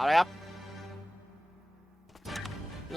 เอาเลยครับ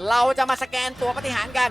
เราจะมาสแกนตัวปฏิหารกัน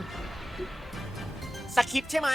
สคริปใช่ไหม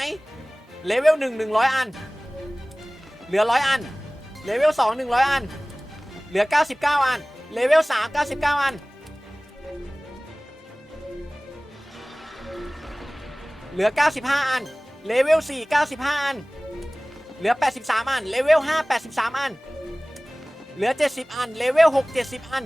เลเวลหนึ่งหนึ่งร้อยอัน เหลือร้อยอัน เลเวลสองหนึ่งร้อยอัน เหลือ99อัน เลเวล3 99อัน เหลือ95อัน เลเวล4 95อัน เหลือ83อัน เลเวล5 83อัน เหลือ70อัน เลเวล6 70อัน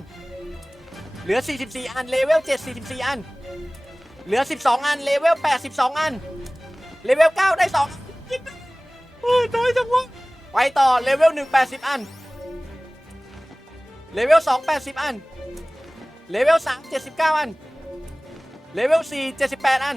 เหลือ 44 อัน เลเวล7 44 อัน เหลือ 12 อัน เลเวล8 12 อัน เลเวล9ได้2โอ้ยน้อยจังวะ ไปต่อ เลเวล1 80 อัน เลเวล2 80 อัน เลเวล3 79 อัน เลเวล4 78 อัน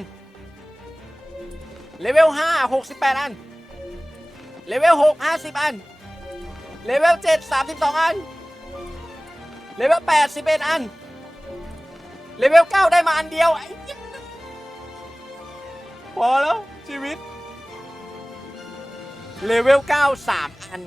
เลเวล5 68 อัน เลเวล6 50 อัน เลเวล7 32 อันเลเวล8 11 อัน เลเวล9ได้มาอันเดียวไอ้เหี้ยพอแล้วชีวิต เลเวล9 3 อัน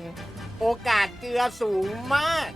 โอกาสเกลือสูงมาก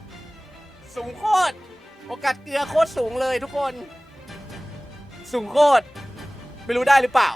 สูงโคตร โอกาสเกลือโคตรสูงเลยทุกคน สูงโคตร ไม่รู้ได้หรือเปล่า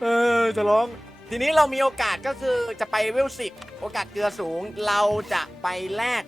เออ จะร้อง ทีนี้เรามีโอกาสก็คือจะไปเวลสิบโอกาสเกลือสูงเราจะไปแลก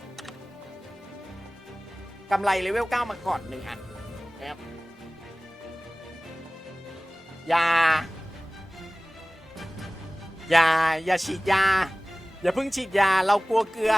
กำไรเลเวล9มาก่อนหนึ่งอัน นะครับอย่าอย่า อย่าฉีดยา อย่าเพิ่งฉีดยา เรากลัวเกลือ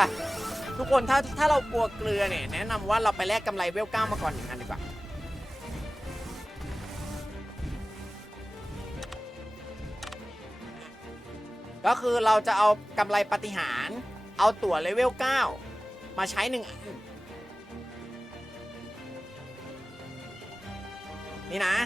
ทุกคนถ้าถ้าเรากลัวเกลือเนี่ยแนะนำว่าเราไปแลกกำไรเวลเก้ามาก่อนหนึ่งอันดีกว่า ก็คือเราจะเอากำไรปฏิหาร เอาตั๋วเลเวล9มาใช้หนึ่งอัน นี่นะ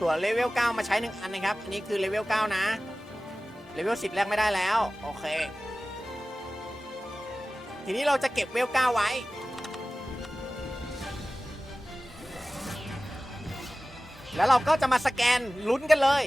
ตัวเลเวล9มาใช้หนึ่งอันนะครับ อันนี้คือเลเวล9นะ เลเวล10แรกไม่ได้แล้ว โอเค ทีนี้เราจะเก็บเวล9ไว้ แล้วเราก็จะมาสแกนลุ้นกันเลย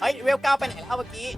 เฮ้ย เวล9ไปไหนแล้วเมื่อกี้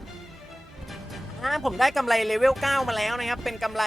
อ่าผมได้กำไรเลเวล9มาแล้วนะครับ เป็นกำไร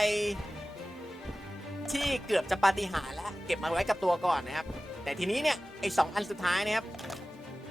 ที่เกือบจะปาฏิหาริย์แล้ว เก็บมาไว้กับตัวก่อนนะครับ แต่ทีนี้เนี่ยไอ้สองอันสุดท้ายนะครับ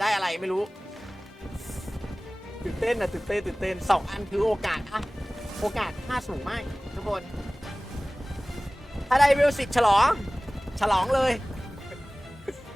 ได้อะไรไม่รู้ตื่นเต้นนะตื่นเต้นตื่นเต้นสองอันคือโอกาสอะโอกาสค่าสูงมากทุกคน ถ้าได้เวลสิบฉลอง ฉลองเลย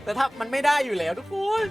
แต่ถ้ามันไม่ได้อยู่แล้วทุกคน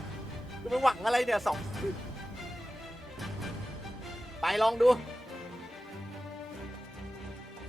จะไปหวังอะไรเนี่ยสองไปลองดู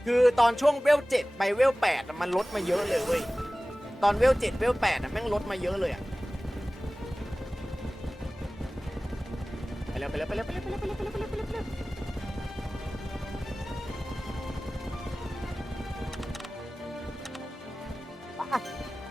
คือตอนช่วงเวลเจ็ดไปเวลแปดมันลดมาเยอะเลยเว้ย ตอนเวลเจ็ดเวลแปดอะแม่งลดมาเยอะเลยอะไปเร็วไปเร็วไปเร็วไปเร็วไปเร็วไปเร็วไปเร็วไปเร็วไปเร็วไปแล้วไป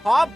พร้อม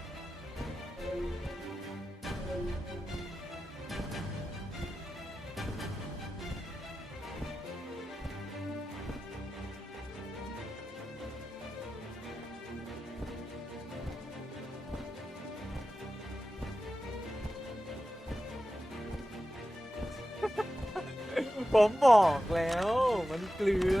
ผมบอกแล้ว มันเกลือ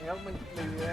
แล้วมันเกลือ